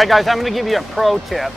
right, guys, I'm gonna give you a pro tip.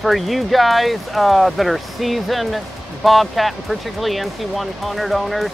For you guys uh, that are seasoned Bobcat and particularly MT100 owners,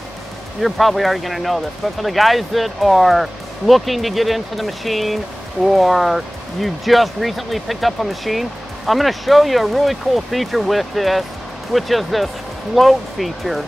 you're probably already gonna know this, but for the guys that are looking to get into the machine or you just recently picked up a machine, I'm gonna show you a really cool feature with this, which is this float feature.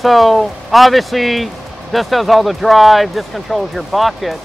So obviously this does all the drive, this controls your bucket.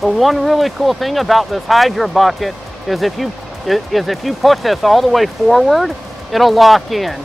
But one really cool thing about this Hydra bucket is if you is if you push this all the way forward, it'll lock in.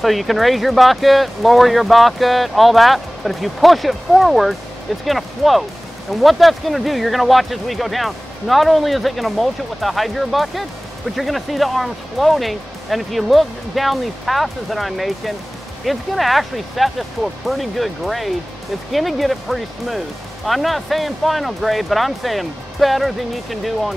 So you can raise your bucket, lower your bucket, all that. But if you push it forward, it's gonna float. And what that's gonna do, you're gonna watch as we go down. Not only is it gonna mulch it with the Hydra bucket, but you're gonna see the arms floating. And if you look down these passes that I'm making, it's gonna actually set this to a pretty good grade. It's gonna get it pretty smooth. I'm not saying final grade, but I'm saying better than you can do on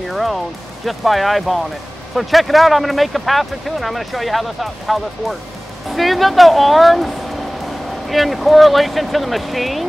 your own just by eyeballing it. So check it out. I'm gonna make a pass or two and I'm gonna show you how this, how this works. See that the arms in correlation to the machine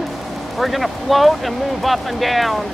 are gonna float and move up and down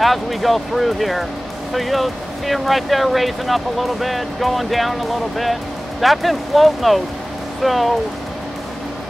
as we go through here. So you'll see them right there raising up a little bit, going down a little bit. That's in float mode. So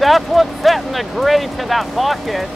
that's what's setting the grade to that bucket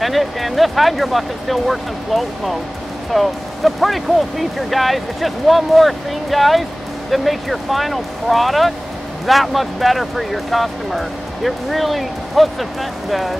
and, it, and this Hydra bucket still works in float mode. So it's a pretty cool feature, guys. It's just one more thing, guys, that makes your final product that much better for your customer. It really puts the, the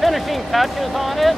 finishing touches on it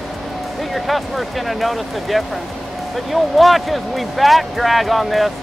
that your customer is going to notice the difference. But you'll watch as we back drag on this,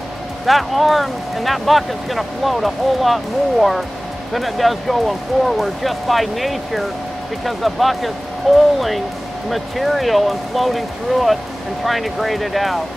that arm and that bucket's going to float a whole lot more than it does going forward just by nature because the bucket's pulling material and floating through it and trying to grade it out.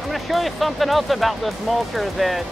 I'm going to show you something else about this mulcher that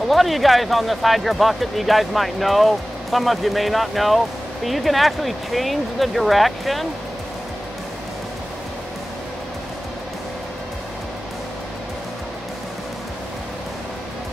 a lot of you guys on this Hydra bucket you guys might know, some of you may not know, but you can actually change the direction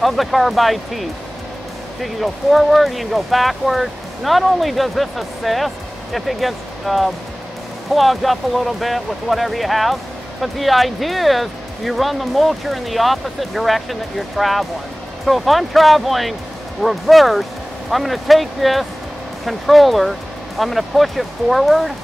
of the carbide teeth. So you can go forward, you can go backward. Not only does this assist if it gets uh, clogged up a little bit with whatever you have. But the idea is you run the mulcher in the opposite direction that you're traveling. So if I'm traveling reverse, I'm gonna take this controller, I'm gonna push it forward,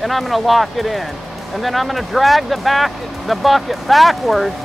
and I'm gonna lock it in. And then I'm gonna drag the, back, the bucket backwards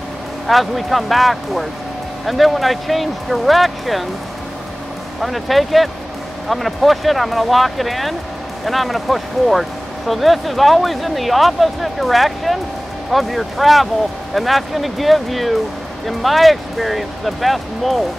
as we come backwards. And then when I change directions, I'm gonna take it, I'm gonna push it, I'm gonna lock it in, and I'm gonna push forward. So this is always in the opposite direction of your travel, and that's gonna give you, in my experience, the best mulch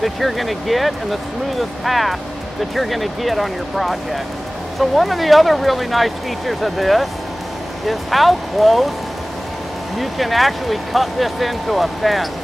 that you're gonna get and the smoothest path that you're gonna get on your project. So one of the other really nice features of this is how close you can actually cut this into a fence.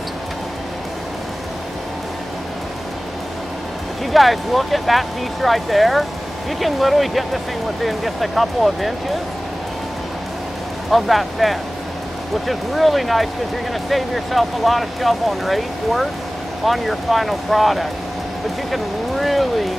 If you guys look at that piece right there, you can literally get this thing within just a couple of inches of that fence, which is really nice because you're going to save yourself a lot of shovel and rake work on your final product. But you can really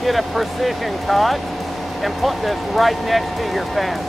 get a precision cut and put this right next to your fence.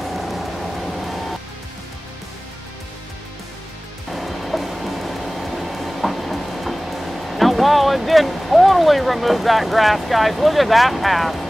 Now while it didn't totally remove that grass, guys, look at that path.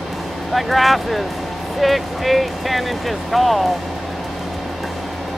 That grass is six, eight, ten inches tall.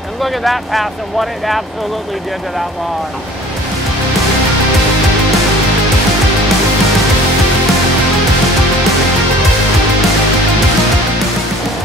And look at that pass and what it absolutely did to that lawn.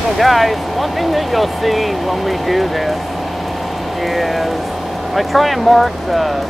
So guys, one thing that you'll see when we do this is I try and mark the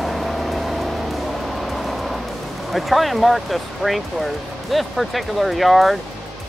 I try and mark the sprinklers. This particular yard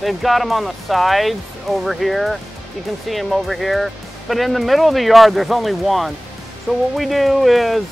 They've got them on the sides over here. You can see them over here. But in the middle of the yard, there's only one. So what we do is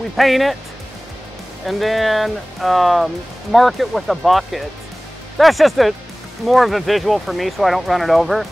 we paint it and then um, mark it with a bucket. That's just a more of a visual for me so I don't run it over.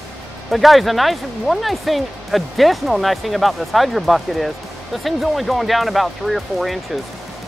But guys, the nice, one nice thing, additional nice thing about this Hydra bucket is this thing's only going down about three or four inches.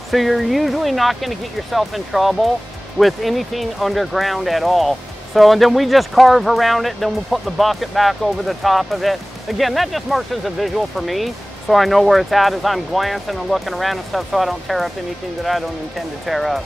So you're usually not gonna get yourself in trouble with anything underground at all. So, and then we just carve around it, then we'll put the bucket back over the top of it. Again, that just marks as a visual for me, so I know where it's at as I'm glancing and looking around and stuff so I don't tear up anything that I don't intend to tear up.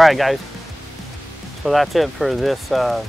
All right, guys. So that's it for this uh,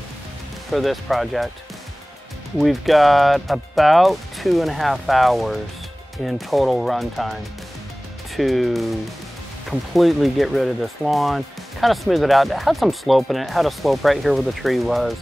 for this project. We've got about two and a half hours in total runtime to completely get rid of this lawn, kind of smooth it out. It had some slope in it, it had a slope right here where the tree was.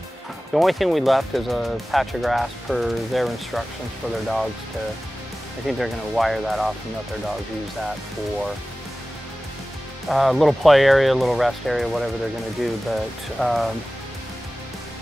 The only thing we left is a patch of grass per their instructions for their dogs to, I think they're gonna wire that off and let their dogs use that for a little play area, a little rest area, whatever they're going to do. But um,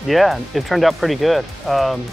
yeah, it turned out pretty good. Um,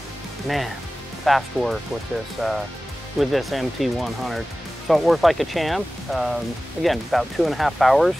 man, fast work with this uh, with this MT100. So it worked like a champ. Um, again, about two and a half hours,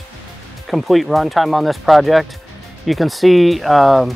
complete runtime on this project. You can see um,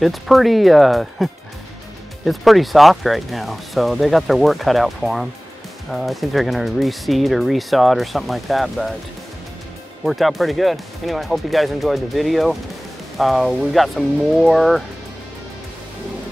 it's pretty uh, it's pretty soft right now. So they got their work cut out for them. Uh, I think they're going to reseed or resod or something like that, but worked out pretty good. Anyway, I hope you guys enjoyed the video. Uh, we've got some more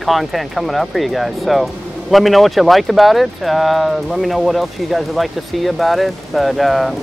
content coming up for you guys. So let me know what you liked about it. Uh, let me know what else you guys would like to see about it. But uh,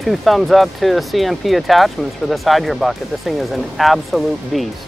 two thumbs up to CMP attachments for this Hydra bucket. This thing is an absolute beast.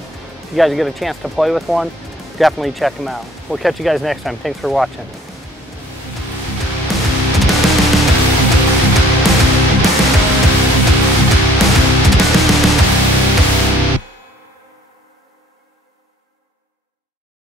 If you guys get a chance to play with one, definitely check them out. We'll catch you guys next time. Thanks for watching.